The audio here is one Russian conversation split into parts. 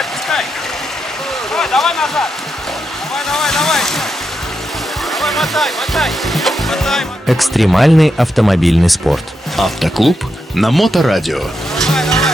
отпускай. Давай, давай назад. Давай, давай, давай. Давай, мотай, мотай. Мотай, мотай. Экстремальный автомобильный спорт. Автоклуб на Моторадио.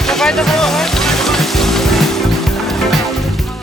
Давай, давай, давай.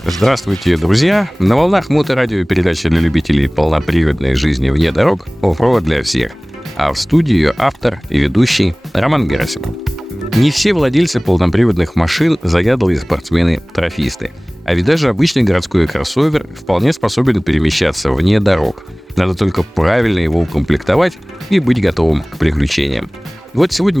Здравствуйте, друзья! На волнах моторадио передача для любителей полноприводной жизни вне дорог «Оффроуд для всех». А в студию автор и ведущий Роман Герасимов. Не все владельцы полноприводных машин заядлые спортсмены-трофисты. А ведь даже обычный городской кроссовер вполне способен перемещаться вне дорог. Надо только правильно его укомплектовать и быть готовым к приключениям. Вот сегодня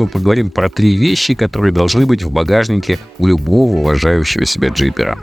мы поговорим про три вещи, которые должны быть в багажнике у любого уважающего себя джипера.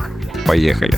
Поехали!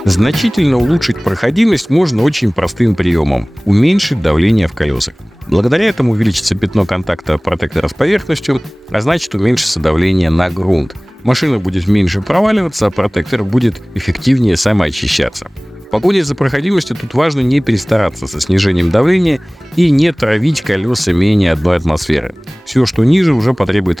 Значительно улучшить проходимость можно очень простым приемом – уменьшить давление в колесах. Благодаря этому увеличится пятно контакта протектора с поверхностью, а значит уменьшится давление на грунт. Машина будет меньше проваливаться, а протектор будет эффективнее самоочищаться. В погоне за проходимостью тут важно не перестараться со снижением давления и не травить колеса менее одной атмосферы. Все, что ниже, уже потребует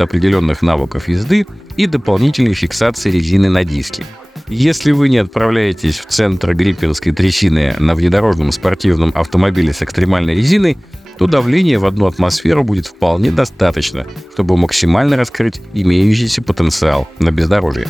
определенных навыков езды и дополнительной фиксации резины на диске. Если вы не отправляетесь в центр гриппинской трясины на внедорожном спортивном автомобиле с экстремальной резиной, то давление в одну атмосферу будет вполне достаточно, чтобы максимально раскрыть имеющийся потенциал на бездорожье.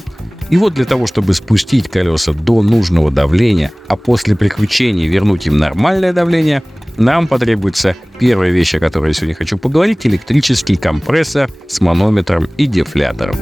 И вот для того, чтобы спустить колеса до нужного давления, а после приключений вернуть им нормальное давление, нам потребуется первая вещь, о которой я сегодня хочу поговорить, электрический компрессор с манометром и дефлятором.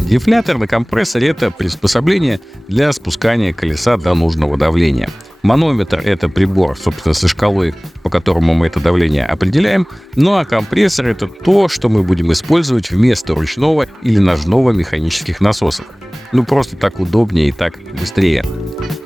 Дефлятор на компрессоре – это приспособление для спускания колеса до нужного давления. Манометр – это прибор, собственно, со шкалой, по которому мы это давление определяем. Ну а компрессор – это то, что мы будем использовать вместо ручного или ножного механических насосов. Ну просто так удобнее и так быстрее.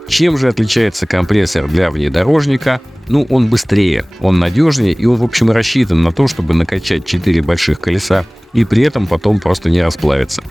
Чем же отличается компрессор для внедорожника? Ну, он быстрее, он надежнее, и он, в общем, рассчитан на то, чтобы накачать 4 больших колеса и при этом потом просто не расплавиться.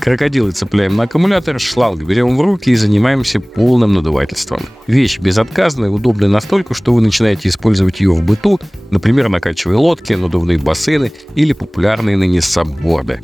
Крокодилы цепляем на аккумулятор, шланг берем в руки и занимаемся полным надувательством. Вещь безотказная, удобная настолько, что вы начинаете использовать ее в быту, например, накачивая лодки, надувные бассейны или популярные ныне сабборды.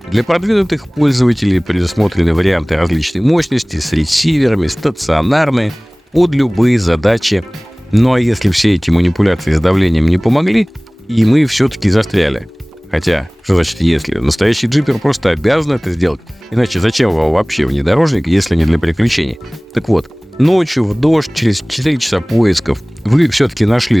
Для продвинутых пользователей предусмотрены варианты различной мощности с ресиверами, стационарные, под любые задачи. Ну а если все эти манипуляции с давлением не помогли, и мы все-таки застряли, Хотя, что значит «если»? Настоящий джипер просто обязан это сделать. Иначе зачем вам вообще внедорожник, если не для приключений? Так вот, ночью в дождь, через 4 часа поисков, вы все-таки нашли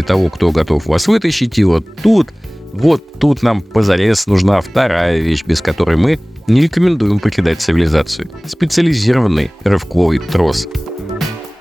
того, кто готов вас вытащить, и вот тут, вот тут нам позарез нужна вторая вещь, без которой мы не рекомендуем покидать цивилизацию. Специализированный рывковый трос.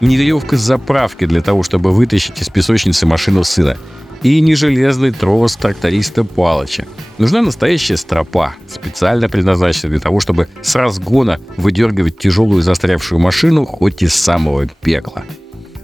Не веревка с заправки для того, чтобы вытащить из песочницы машину сына – и не железный трос тракториста Палыча. Нужна настоящая стропа, специально предназначенная для того, чтобы с разгона выдергивать тяжелую застрявшую машину хоть из самого пекла.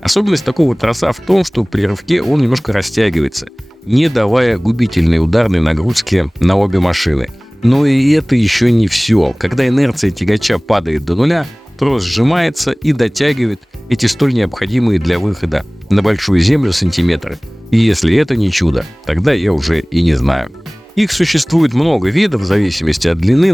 Особенность такого троса в том, что при рывке он немножко растягивается, не давая губительной ударной нагрузки на обе машины. Но и это еще не все. Когда инерция тягача падает до нуля, трос сжимается и дотягивает эти столь необходимые для выхода на большую землю сантиметры – и если это не чудо, тогда я уже и не знаю. Их существует много видов в зависимости от длины,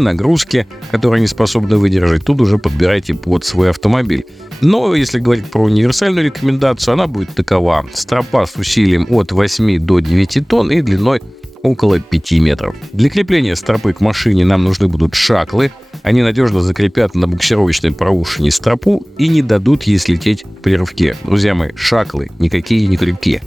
нагрузки, которые они способны выдержать. Тут уже подбирайте под свой автомобиль. Но если говорить про универсальную рекомендацию, она будет такова. Стропа с усилием от 8 до 9 тонн и длиной около 5 метров. Для крепления стропы к машине нам нужны будут шаклы. Они надежно закрепят на буксировочной проушине стропу и не дадут ей слететь при рывке. Друзья мои, шаклы никакие не крюки.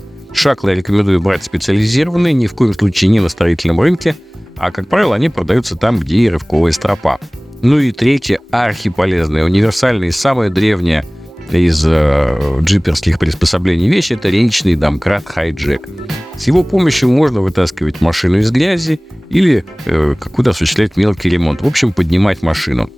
Шаклы рекомендую брать специализированные, ни в коем случае не на строительном рынке, а, как правило, они продаются там, где и рывковая стропа. Ну и третье, архиполезное, универсальное и самое древнее из э, джиперских приспособлений вещи – это речный домкрат хайджек. С его помощью можно вытаскивать машину из грязи или э, какую-то осуществлять мелкий ремонт. В общем, поднимать машину.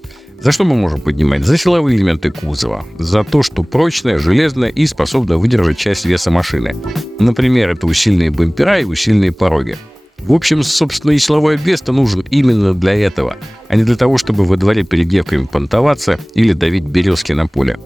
За что мы можем поднимать? За силовые элементы кузова. За то, что прочная, железная и способна выдержать часть веса машины. Например, это усиленные бампера и усиленные пороги. В общем, собственно, и силовой обвес-то нужен именно для этого, а не для того, чтобы во дворе перед девками понтоваться или давить березки на поле.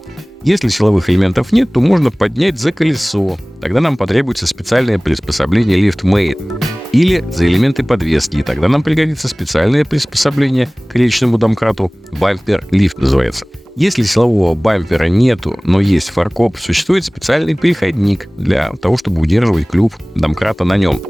Если силовых элементов нет, то можно поднять за колесо. Тогда нам потребуется специальное приспособление LiftMate. Или за элементы подвески, и тогда нам пригодится специальное приспособление к речному домкрату, бампер-лифт называется. Если силового бампера нету, но есть фаркоп, существует специальный переходник для того, чтобы удерживать клюв домкрата на нем.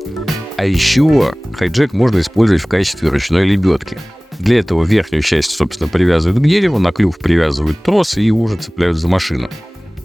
А еще хайджек можно использовать в качестве ручной лебедки. Для этого верхнюю часть, собственно, привязывают к дереву, на клюв привязывают трос и уже цепляют за машину.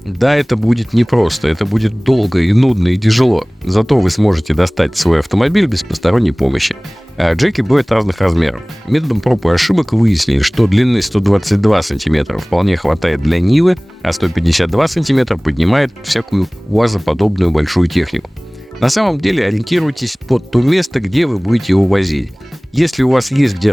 Да, это будет непросто, это будет долго и нудно и тяжело. Зато вы сможете достать свой автомобиль без посторонней помощи. А джеки бывают разных размеров. Методом проб и ошибок выяснили, что длины 122 сантиметра вполне хватает для Нивы, а 152 сантиметра поднимает всякую УАЗоподобную большую технику. На самом деле ориентируйтесь под то место, где вы будете его возить. Если у вас есть где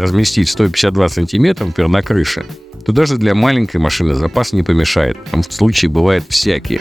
разместить 152 сантиметра, например, на крыше, то даже для маленькой машины запас не помешает. Там случаи бывают всякие.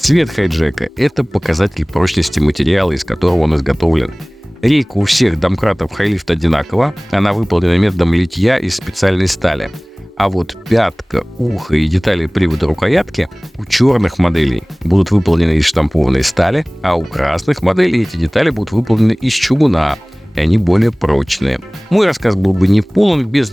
Цвет хайджека – это показатель прочности материала, из которого он изготовлен. Рейка у всех домкратов Хайлифт одинакова, она выполнена методом литья из специальной стали. А вот пятка, ухо и детали привода рукоятки у черных моделей будут выполнены из штампованной стали, а у красных моделей эти детали будут выполнены из чугуна, и они более прочные. Мой рассказ был бы не полон без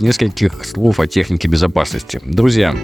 нескольких слов о технике безопасности. Друзья,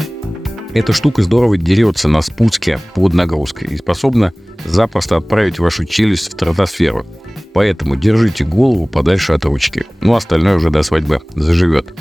эта штука здорово дерется на спуске под нагрузкой и способна запросто отправить вашу челюсть в стратосферу. Поэтому держите голову подальше от ручки. Ну, остальное уже до свадьбы заживет.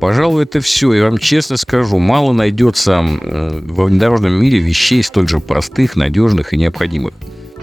Пожалуй, это все. Я вам честно скажу, мало найдется э, в внедорожном мире вещей столь же простых, надежных и необходимых.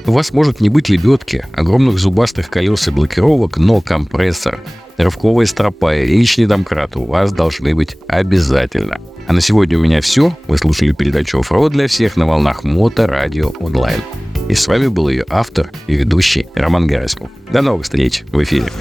У вас может не быть лебедки, огромных зубастых колес и блокировок, но компрессор, рывковая стропа и речный домкрат у вас должны быть обязательно. А на сегодня у меня все. Вы слушали передачу «Оффроуд для всех» на волнах Мото Радио Онлайн. И с вами был ее автор и ведущий Роман Герасимов. До новых встреч в эфире.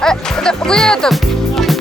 Э, вы это,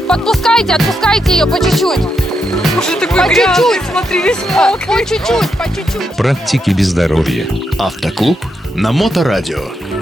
подпускайте, отпускайте ее по чуть-чуть. Уже такой По грязный, чуть-чуть. смотри, весь А, мокрый. По чуть-чуть, по чуть-чуть. Практики без здоровья. Автоклуб на Моторадио.